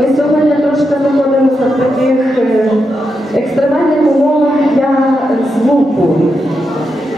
Ми сьогодні трошки знаходимося в таких е, екстремальних умовах для звуку.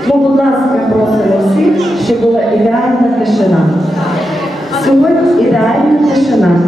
Тому, будь ласка, просимо всіх, щоб була ідеальна тишина. Сьогодні ідеальна тишина.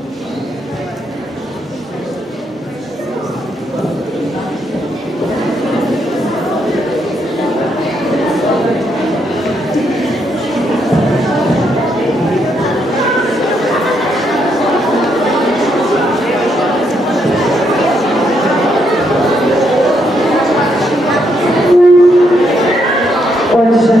Отже,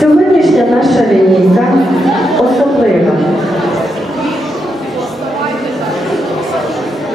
сьогоднішня наша лінійка особлива.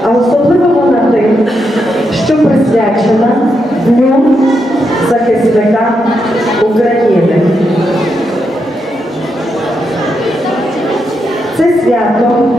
А особлива вона тим, що присвячена Дню захисника України. Це свято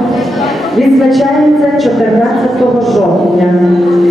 відзначається 14 жовтня.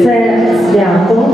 Це свято,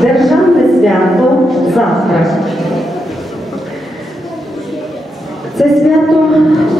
державне свято завтра. Це свято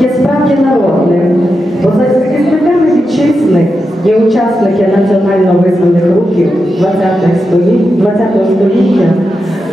є справді народним, бо за захисниками вітчизни є учасники національно визваних рухів 20-х 20-го століття,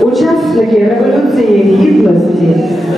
учасники Революції Гідності,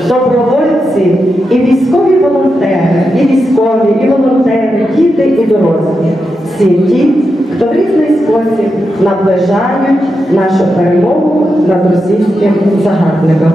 добровольці і військові волонтери, і військові, і волонтери, діти і дорослі. Всі ті, хто в різний спосіб наближають нашу перемогу над російським загарбником.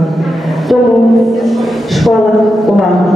Тому школа увага.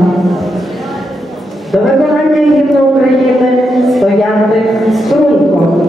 До виконання гімну України стояти струнко.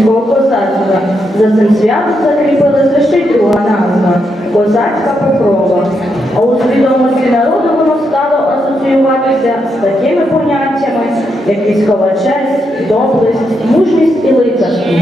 Українського козацтва за цим святом закріпили лише друга назва козацька покрова. А у свідомості народу воно стало асоціюватися з такими поняттями, як військова честь, доблесть, мужність і лицарство.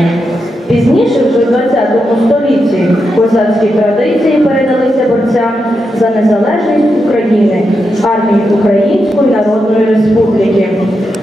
Пізніше, вже в 20 столітті, козацькі традиції передалися борцям за незалежність України, армії Української Народної Республіки.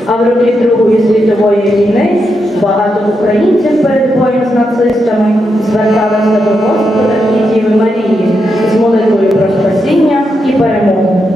А в роки Другої світової війни багато українців перед боєм з нацистами зверталися до Господа і Діви Марії з молитвою про спасіння і перемогу.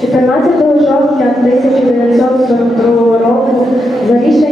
14 жовтня 1942 року за рішенням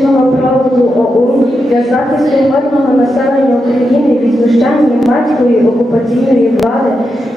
політичного проводу ОУН для захисту мирного населення України від знущань німецької окупаційної влади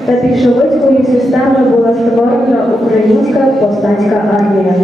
та більшовицької системи була створена Українська повстанська армія.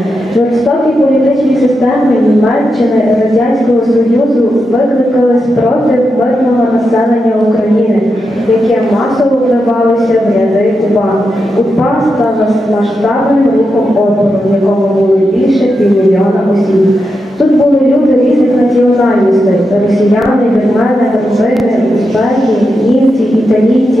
Жорстокі політичні системи Німеччини Радянського Союзу викликали спротив мирного населення України, яке масово вливалося в ряди УПА. УПА стала масштабним рухом опору, в якому було більше півмільйона осіб. Тут були люди різних національностей росіяни, вірмени, грузини, узбеки, німці, італійці,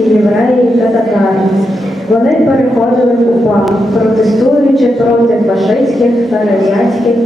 євреї та татари. Вони переходили в УПА, протестуючи проти фашистських та радянських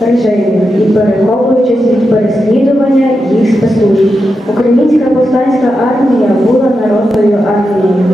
режимів і переховуючись від переслідування їх спецслужб. Українська повстанська армія була народною армією.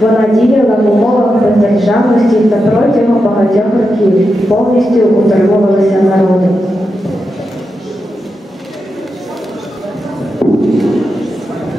Вона діяла в умовах бездержавності та протягом багатьох років повністю утримувалася народом.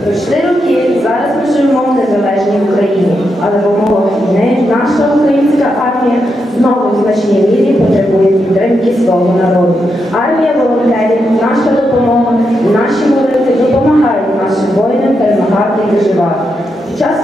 Пройшли роки, зараз ми живемо в незалежній Україні, але в умовах війни наша українська армія знову в значній мірі потребує підтримки свого народу. Армія волонтерів, наша допомога, і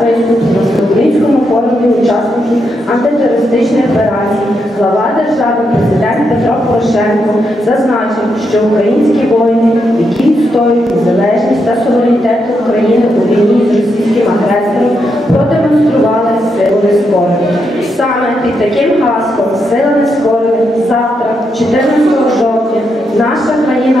Виступу на Всеукраїнському форумі учасників антитерористичної операції глава держави президент Петро Порошенко зазначив, що українські воїни, які відстоюють незалежність та суверенітет України у війні з російським агресором, продемонстрували силу нескорених. Саме під таким гаслом Сила нескорених завтра, 14 жовтня, наша країна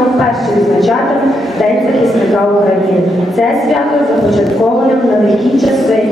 вперше відзначатиме День захисника України. Це свято започатковане в нелегкі часи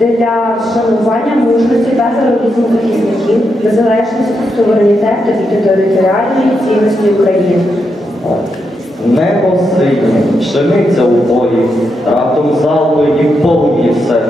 для шанування мужності та заробітних захисників, незалежності, суверенітету і територіальної цінності України. Небо синє, пшениця у полі, раптом залпою і полум'є все,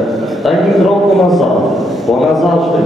та ні кроку назад, бо назавжди.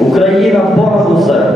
Україна понад усе,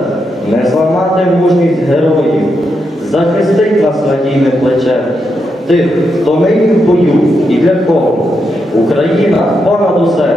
не зламати мужність героїв, захистить нас надійне плече, тих, хто нині в бою і для кого. Україна понад усе,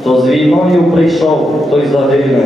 хто з війною прийшов, той загине,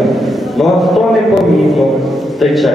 ну а хто непомітно втече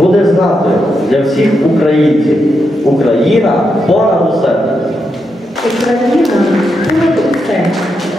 буде знати для всіх українців. Україна понад усе. Україна понад усе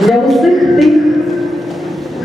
для усіх тих,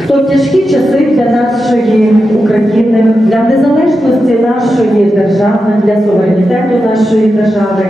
хто в тяжкі часи для нашої України, для незалежності нашої держави, для суверенітету нашої держави,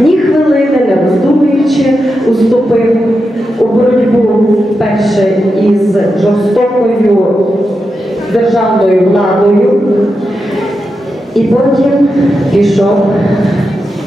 ні хвилини не роздумуючи, уступив у боротьбу перше із жорстокою державною владою. І потім пішов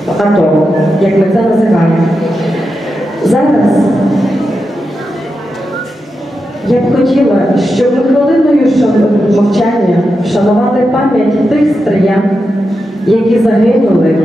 в АТО, як ми це називаємо. Зараз я б хотіла, щоб ми хвилиною мовчання вшанували пам'ять тих стріян, які загинули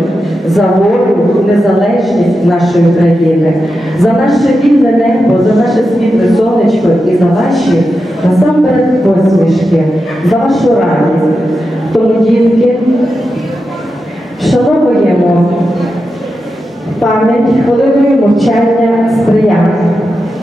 за волю, незалежність нашої країни, за наше вільне небо, за наше світле сонечко і за ваші насамперед посмішки, за вашу радість. Тому, вшановуємо пам'ять хвилиною мовчання стрия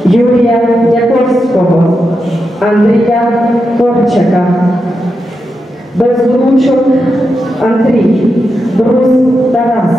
Юрія Яковського, Андрія Корчака, Безручок Андрій, Брус Тарас,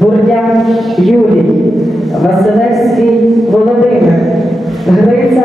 Бурдяк Юрій, Василевський Володимир, Гриця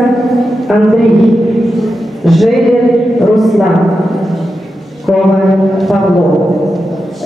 Андрій, Жилін Руслан, Коваль Павло,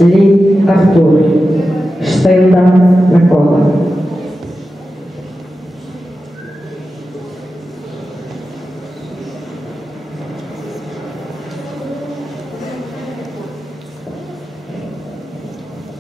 Лі Артур, Штилда Микола.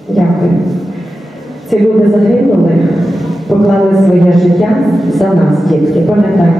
Дякую. Ці люди загинули, поклали своє життя за нас, дітки, пам'ятайте.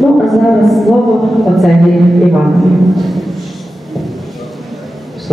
Ну, а зараз слово отцеві Івану.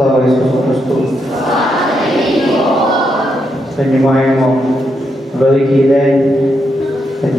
Слава Ісусу Христу! Сьогодні маємо великий день,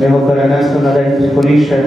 ми його перенесли на день скоріше,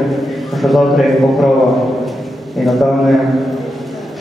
що завтра є покрова. І напевне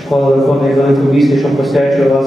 школа виконує велику місію, що посвячує вас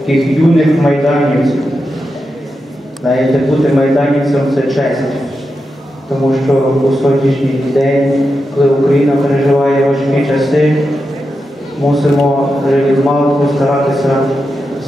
таких юних майданівців. Знаєте, бути майданівцем це честь, тому що у сьогоднішній день, коли Україна переживає важкі часи, мусимо вже від малку старатися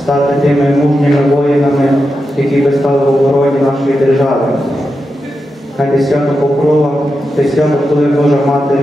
стати тими мужніми воїнами, які би стали в обороні нашої держави. Хай свято Покрова, те свято, коли Божа Мати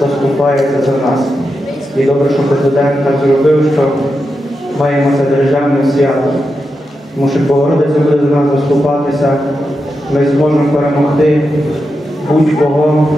заступається за нас. І добре, що президент так зробив, що маємо це державне свято. Тому що Богородиця буде за нас заступатися, ми зможемо перемогти будь-кого,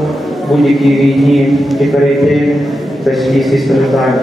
будь-якій війні і перейти без сліз страждань.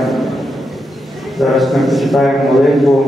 Зараз ми прочитаємо молитву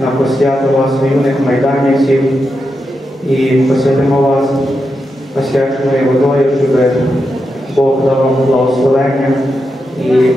на посвяту вас юних майданівців і посвятимо вас посвяченою водою, щоб Бог дав вам благословення і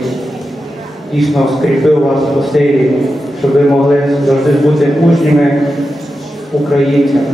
дійсно скріпив вас по силі, щоб ви могли завжди бути мужніми українцями.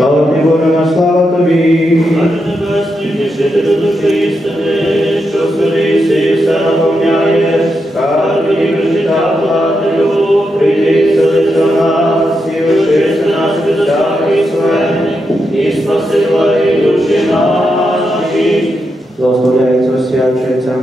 Слава тобі, Боже наш, слава тобі. Отче Небесний, тішителю душі істини, що звелися і все наповняєш, скарби ніби життя владою, прийди, селися в нас, і очисти нас від всякої смерті, і спаси твої душі наші. Благословляється, освячується,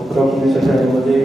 окропний святої води.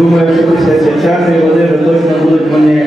Думаю, що після свячаної води вже точно будуть вони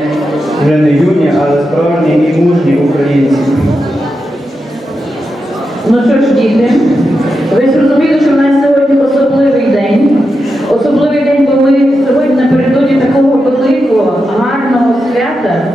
вже не юні, але справжні і мужні українці. Ну що ж, діти, ви зрозуміли, що в нас сьогодні особливий день. Особливий день, бо ми сьогодні напередодні такого великого, гарного свята,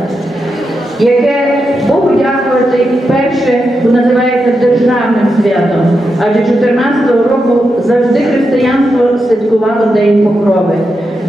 яке Богу дякувати перше називається державним святом. Адже 14-го року завжди християнство святкувало День Покрови,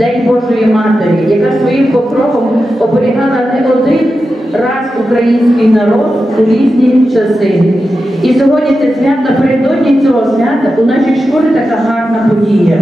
День Божої Матері, яка своїм покровом оберігала не один раз український народ у різні часи. І сьогодні це свято напередодні цього свята у нашій школі така гарна подія.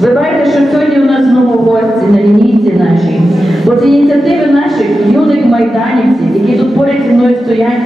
Ви бачите, що сьогодні у нас знову гості на лінійці нашій. Бо це ініціативи наших юних майданівців, які тут поряд зі мною стоять,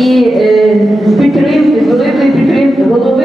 і підтримки, з великої підтримки голови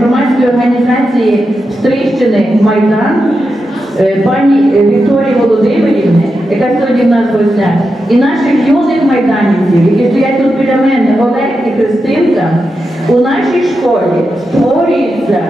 громадської організації Стрищини Майдан, е, пані е, Вікторії Володимирівни, яка сьогодні в нас в гостях, і наших юних майданівців, які стоять тут біля мене, Олег і Христинка, у нашій школі створюється,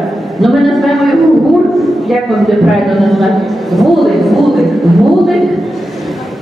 ну ми назвемо його гурт, як вам це правильно назвати? Вулик, вулик, вулик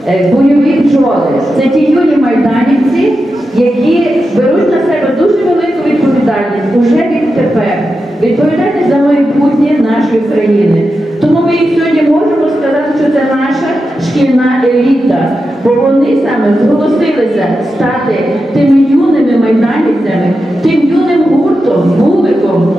Е, бойові бджоли. Це ті юні майданівці, які беруть на себе дуже велику відповідальність уже відтепер. Відповідальність за майбутнє нашої країни. Тому ми і сьогодні можемо сказати, що це наша шкільна еліта, бо вони саме зголосилися стати тими юними майданівцями, тим юним гуртом, вуликом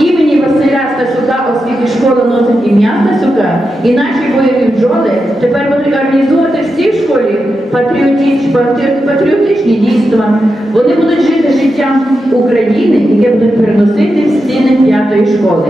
імені Василя Стасюка, освіти школа носить м'яса сука, і наші бойові бджоли тепер будуть організовувати в школі патріотич- патрі- патріотичні дійства. Вони будуть жити життям України, яке будуть переносити в стіни п'ятої школи.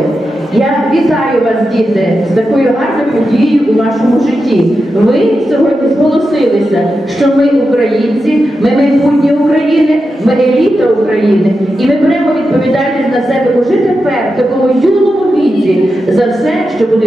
Я вітаю вас, діти, з такою гарною подією у вашому житті. Ви сьогодні зголосилися, що ми українці, ми майбутнє України, ми еліта України, і ми беремо відповідальність на себе уже тепер, в такому юному віці, за все, що буде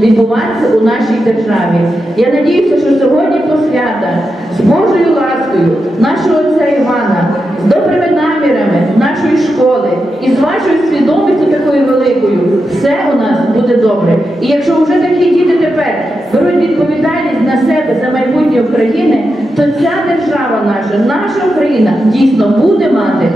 відбуватися у нашій державі. Я надіюся, що сьогодні посвята з Божою ласкою нашого отця Івана, з добрими намірами нашої школи і з вашою свідомістю такою великою, все у нас буде добре. І якщо вже такі діти тепер беруть відповідальність на себе за майбутнє України, то ця держава наша, наша Україна дійсно буде мати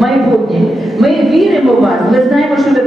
майбутнє. Ми віримо в вас. Ми знаємо, що ви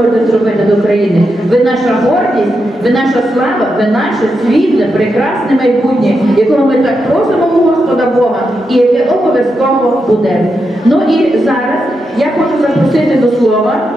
можете зробити до країни. Ви наша гордість, ви наша слава, ви наше світле, прекрасне майбутнє, якого ми так просимо у Господа Бога, і яке обов'язково буде. Ну і зараз я хочу запросити до слова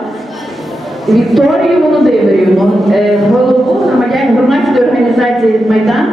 Вікторію Володимирівну, е, голову громадян громадської організації Майдан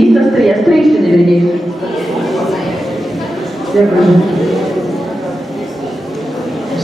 міста Стрия, Стрийщини вірніше. Дякую.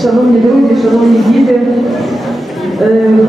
Шановні друзі, шановні діти,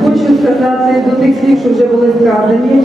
хочу сказати до тих слів, що вже були сказані,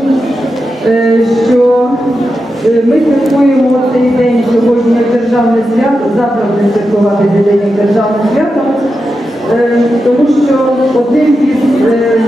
е, що е, ми святкуємо цей день сьогодні як державне свято, завтра будемо святкувати цей день як державне свято, е, тому що одним із е,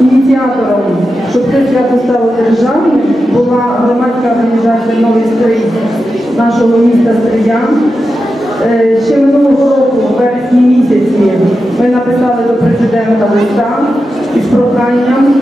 ініціатором, щоб це свято стало державним, була громадська організація Новий стрій нашого міста Стриян. Е, Ще минулого року, в вересні місяці, ми написали до президента листа із проханням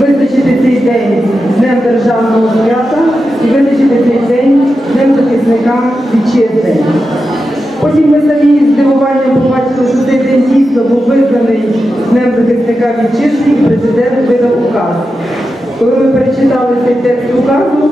визначити цей день Днем Державного свята і визначити цей день Днем захисника вітчизни. Потім ми самі з здивуванням побачили, що цей день дійсно був визнаний Днем захисника вітчизни і президент видав указ. Коли ми перечитали цей текст указу,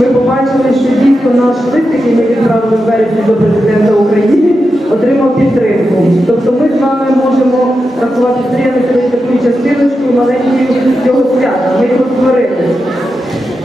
ми побачили, що дійсно наш лист, який ми відправили в вересні до президента України, отримав підтримку. Тобто ми з вами можемо рахувати приємними такою частиночкою маленькою цього свята. Ми його створили.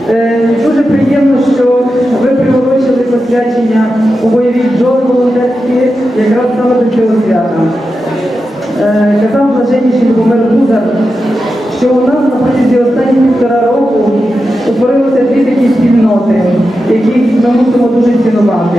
Е, Дуже приємно, що ви приурочили посвячення у бойові бджоли волонтерські якраз саме до цього свята. Е, Казав блаженніший Любомир Гузар, що у нас на протязі останніх півтора року утворилося дві такі спільноти, яких ми мусимо дуже цінувати.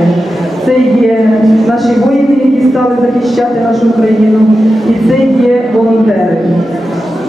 Це є наші воїни, які стали захищати нашу країну, і це є волонтери.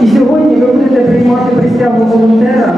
І сьогодні ви будете приймати присягу волонтера,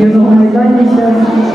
юного майданівця,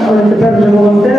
але тепер вже волонтера.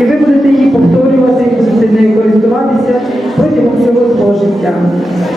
І ви будете її повторювати, будете нею користуватися протягом всього свого життя.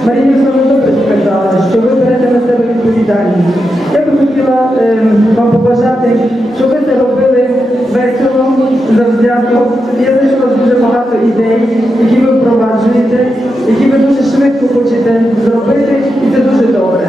Марія Юрійовна добре сказала, що ви берете на себе відповідальність. Я би хотіла е, вам побажати, щоб ви це робили весело, завзято. Я вас дуже багато ідей, які ви впроваджуєте, які ви дуже швидко хочете зробити, і це дуже добре.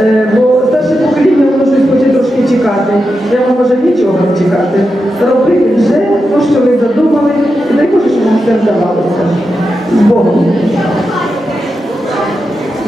Е, бо старше покоління воно щось хоче трошки чекати. Я вам бажаю нічого не чекати. Робити вже те, що ви задумали, і дай Боже, щоб вам все вдавалося. З Богом.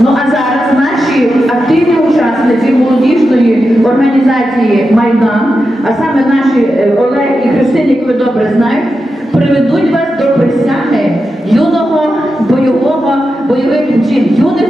Ну а зараз наші активні учасниці молодіжної організації Майдан, а саме наші е, Олег і Христина, які ви добре знаєте, приведуть вас до присяги юного бойового бойових чин, юних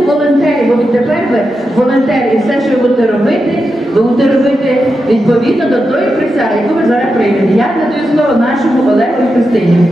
волонтерів. Ви волонтери, і все, що ви будете робити, ви будете робити відповідно до тої присяги, яку ви зараз приймете. Я надаю слово нашому Олегу і Христині.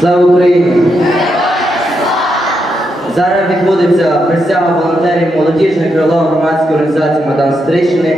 Слава Україні! Зараз відбудеться присяга волонтерів молодіжної крило громадської організації Майдан Стрищини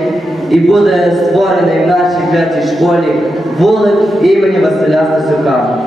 і буде створений в нашій п'ятій школі вулик імені Василя Стасюка.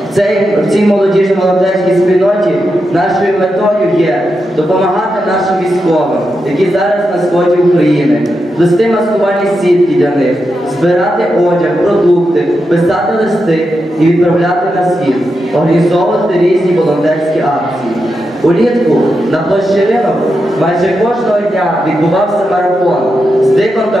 В цій, в цій молодіжній волонтерській спільноті нашою метою є допомагати нашим військовим, які зараз на сході України, плести маскувальні сітки для них, збирати одяг, продукти, писати листи і відправляти на схід, організовувати різні волонтерські акції. Улітку на площі ринок майже кожного дня відбувався марафон з диком та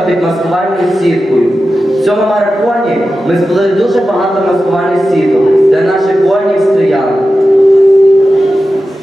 під маскувальною сіткою. В цьому марафоні ми збили дуже багато маскувальних сіток для наших воїнів стріян.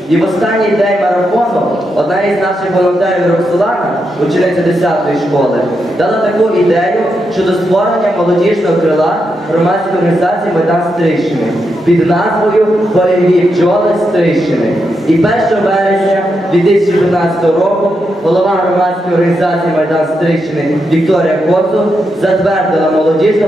І в останній день марафону одна із наших волонтерів Роксолана, учениця 10-ї школи, дала таку ідею щодо створення молодіжного крила громадської організації Майдан Стрищини під назвою Бойові бджоли Стрищини. І 1 вересня 2015 року голова громадської організації Майдан Стрищини Вікторія Коцу затвердила молодіжну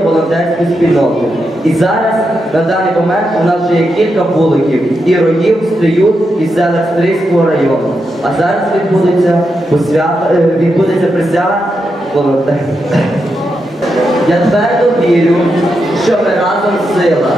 волонтерську спільноту. І зараз на даний момент у нас вже є кілька вуликів і роїв, стрію і селах Стрийського району. А зараз відбудеться посвята, е, відбудеться присяга волонтерів. Я твердо вірю, що ми разом сила.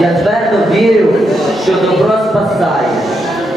Я твердо вірю, що добро спасає.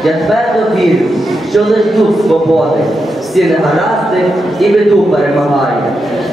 Я твердо вірю, що лиш дух свободи, всі негаразди і біду перемагає.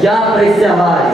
Я присягаю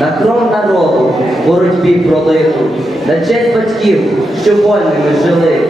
на кров народу боротьбі пролиту, на честь батьків, що вольними жили,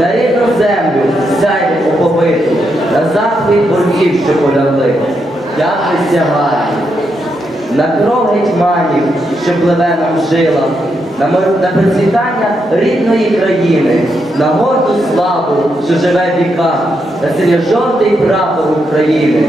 на рідну землю сяйву оповиту, на заповідь борців, що полягли. Я присягаю на кров гетьманів, що пливе нам жила, на, на процвітання рідної країни, на горду славу, що живе в віках, на синьо-жовтий прапор України.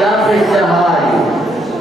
Я присягаю.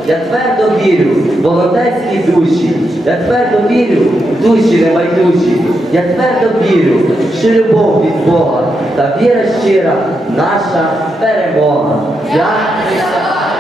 Я твердо вірю в волонтерські душі, я твердо вірю в душі небайдужі, я твердо вірю, що любов від Бога та віра щира наша перемога. Я присягаю.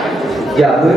Дякую.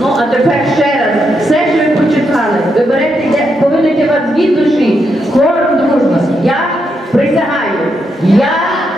Ну, а тепер ще раз, все, що ви прочитали, ви берете, де повинно вас від душі, хором дружно. Я присягаю. Я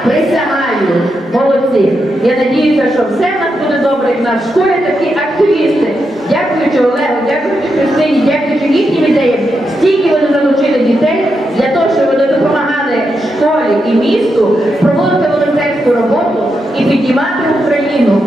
присягаю. Молодці. Я надіюся, що все в нас буде добре. В нас школі такі активісти. Дякуючи Олегу, дякуючи Христині, дякуючи їхнім ідеям. Стільки вони залучили дітей для того, щоб вони допомагали школі і місту проводити волонтерську роботу і піднімати Україну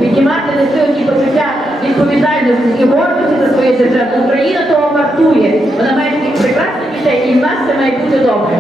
відповідальності і гордості за своє державу. Україна того вартує. Вона має таких прекрасних дітей, і в нас це має бути добре.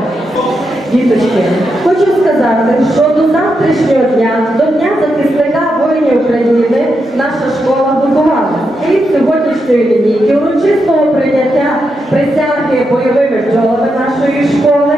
Діточки, хочу сказати, що до завтрашнього дня, до Дня захисника воїнів України, наша школа готувала. Від сьогоднішньої лінійки урочистого прийняття присяги бойовими вчолами нашої школи,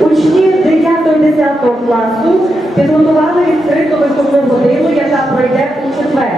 учні 9-10 класу підготували відкриту високу годину, яка пройде у четвер.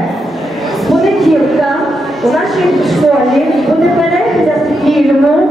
У нашій школі буде перегляд фільму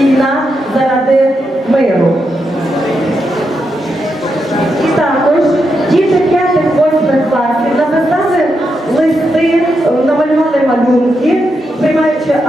Війна заради миру. І також діти 5-8 класів написали листи, намалювали малюнки, приймаючи е,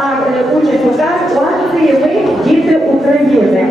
участь у акції Ми діти України.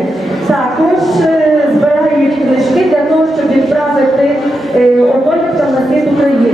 Також е, збирають книжки для того, щоб відправити е, одноліткам на світ України.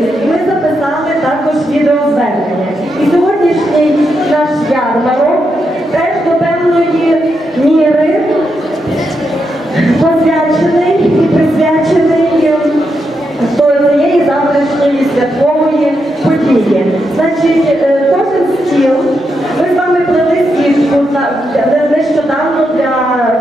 Нещодавно для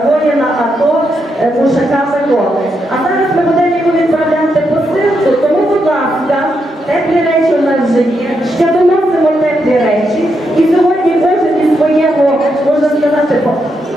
воїна АТО е, Мушака Миколи. А зараз ми будемо йому відправляти посилку, тому, будь ласка, теплі речі у нас вже є. Ще доносимо теплі речі. І сьогодні кожен із свого, можна сказати,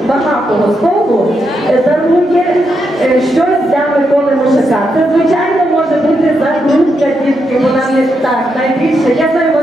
багатого столу е, дарує е, щось для Миколи Мушака. Це, звичайно, може бути закрутка дітки, вона не так найбільше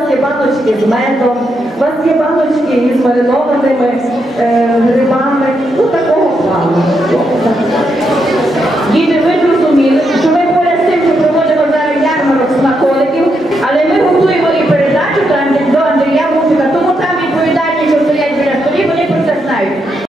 є баночки з медом, у вас є баночки з маринованими е, грибами, ну такого плану.